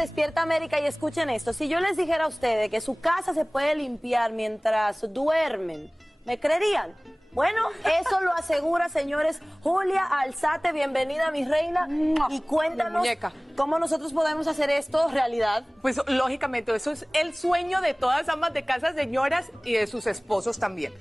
Despierta América y escuchen esto. Si yo les dijera a ustedes que su casa se puede limpiar mientras duermen, ¿me creerían? Bueno, eso lo asegura, señores. Julia Alzate, bienvenida, mi reina. Y cuéntanos cómo nosotros podemos hacer esto realidad. Pues lógicamente, eso es el sueño de todas amas de casa, señoras, y de sus esposos también.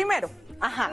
Primero,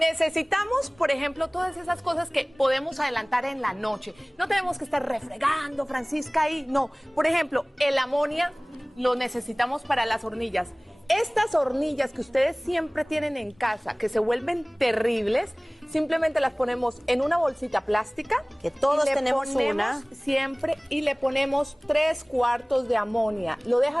Necesitamos, por ejemplo, todas esas cosas que podemos adelantar en la noche. No tenemos que estar refregando, Francisca, ahí. No. Por ejemplo, el amonia lo necesitamos para las hornillas. Estas hornillas que ustedes siempre tienen en casa, que se vuelven terribles, simplemente las ponemos en una bolsita plástica. Que todos tenemos una. Siempre y le ponemos tres cuartos de amonia. Lo deja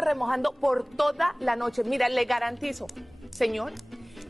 remojando por toda la noche. Mira, le garantizo, señor,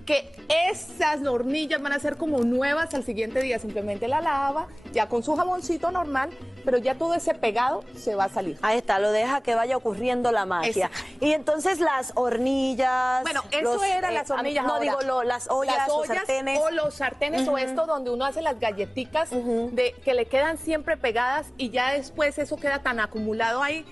que esas hornillas van a ser como nuevas al siguiente día. Simplemente la lava, ya con su jaboncito normal, pero ya todo ese pegado se va a salir. Ahí está, lo deja que vaya ocurriendo la magia. Y entonces las hornillas. Bueno, eso era las eh, hornillas. No digo las ollas, los sartenes. O los sartenes o esto donde uno hace las galletitas de que le quedan siempre pegadas y ya después eso queda tan acumulado ahí.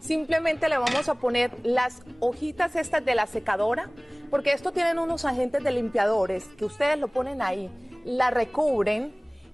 Simplemente le vamos a poner las hojitas estas de la secadora porque esto tienen unos agentes de limpiadores que ustedes lo ponen ahí, la recubren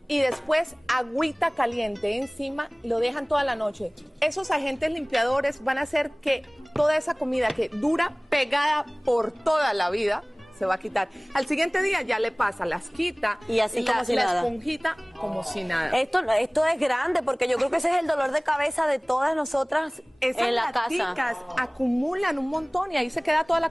y después agüita caliente encima, lo dejan toda la noche. Esos agentes limpiadores van a hacer que toda esa comida que dura pegada por toda la vida, se va a quitar. Al siguiente día ya le pasa, las quita y así la, como si la esponjita como si nada. Esto, esto es grande porque yo creo que ese es el dolor de cabeza de todas nosotras en la casa. acumulan un montón y ahí se queda toda la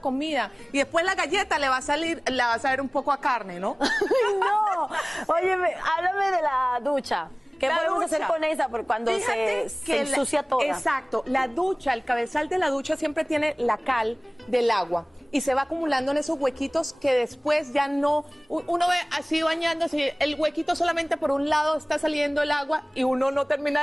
comida y después la galleta le va a salir, le va a saber un poco a carne, ¿no? no. Oye, háblame de la ducha. ¿Qué podemos hacer con esa por cuando se, se ensucia toda? Exacto, la ducha, el cabezal de la ducha siempre tiene la cal del agua y se va acumulando en esos huequitos que después ya no, uno ve así bañándose, el huequito solamente por un lado está saliendo el agua y uno no termina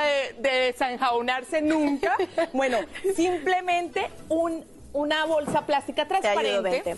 de, desenjaunarse nunca. bueno, simplemente un, una bolsa plástica transparente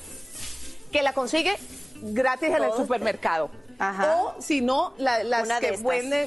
que la consigue gratis en el supermercado. O si no, las que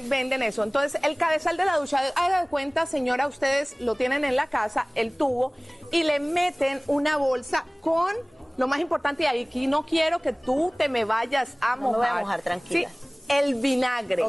venden, eso. Entonces, el cabezal de la ducha, haga de cuenta, señora, ustedes lo tienen en la casa, el tubo, y le meten una bolsa con lo más importante, y aquí no quiero que tú te me vayas a mojar. No voy a mojar, tranquila el vinagre.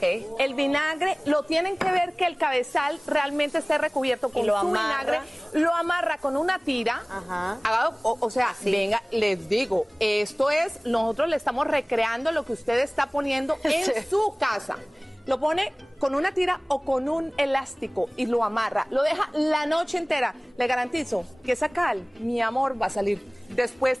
El vinagre lo tienen que ver que el cabezal realmente esté recubierto con su vinagre. Lo amarra con una tira. Ajá. o, sea, venga, les digo, esto es, nosotros le estamos recreando lo que usted está poniendo en su casa. Lo pone con una tira o con un elástico y lo amarra. Lo deja la noche entera. Le garantizo que esa cal, mi amor, va a salir después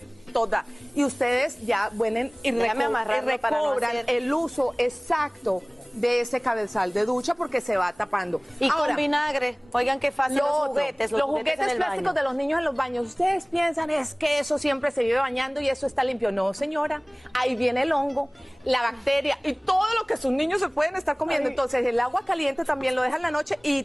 toda. Y ustedes ya vuelven y, recobran el uso exacto de ese cabezal de ducha porque se va tapando. Y con vinagre, oigan qué fácil los juguetes, los, juguetes, plásticos de los niños en los baños. Ustedes piensan es que eso siempre se vive bañando y eso está limpio. No, señora, ahí viene el hongo, la bacteria y todo lo que sus niños se pueden estar comiendo. Entonces el agua caliente también lo deja en la noche y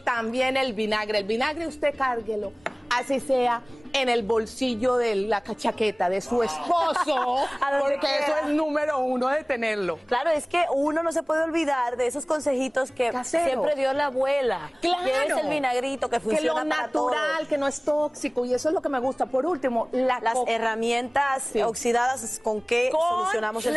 también el vinagre. El vinagre usted cárguelo, así sea en el bolsillo de la cachaqueta de su esposo, porque eso es número uno de tenerlo. Claro, es que uno no se puede olvidar de esos consejitos que siempre dio la abuela. Claro. Que es el vinagrito que funciona que lo natural, que no es tóxico y eso es lo que me gusta. Por último, las herramientas oxidadas con que solucionamos el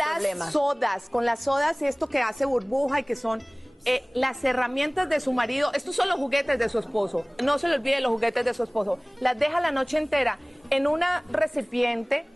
problema. Las sodas, con las sodas y esto que hace burbuja y que son eh, las herramientas de su marido, estos son los juguetes de su esposo, no se le olvide los juguetes de su esposo, las deja la noche entera en una recipiente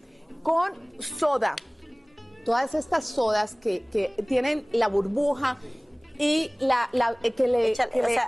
con soda. Todas estas sodas que, que tienen la burbuja y la, la eh, que le,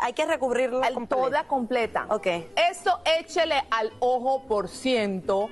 hay que recubrirla toda completa. Ok. Esto échele al ojo por ciento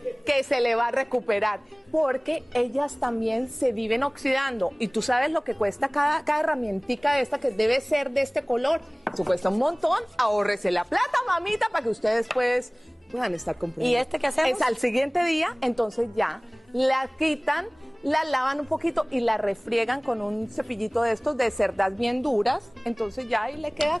que se le va a recuperar, porque ellas también se viven oxidando y tú sabes lo que cuesta cada, cada herramientica esta que debe ser de este color. Eso cuesta un montón, ahórrese la plata, mamita, para que ustedes pues, puedan estar comprando. ¿Y este qué hacemos? Es al siguiente día, entonces ya la quitan, la lavan un poquito y la refriegan con un cepillito de estos de cerdas bien duras. Entonces ya ahí le queda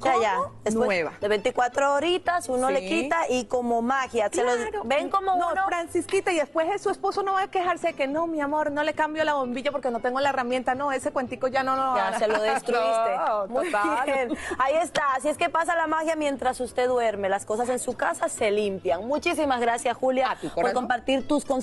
como ya. Nueva. De 24 horitas uno le quita y como magia. Se los- Claro. ven como no, uno. Francisquita, y después su esposo no va a quejarse de que no, mi amor, no le cambio la bombilla porque no tengo la herramienta. No, ese cuentico ya no lo Ya se lo destruiste. No, Muy total. bien. Ahí está. Así es que pasa la magia mientras usted duerme. Las cosas en su casa se limpian. Muchísimas gracias, Julia, por corazón. compartir tus consejos.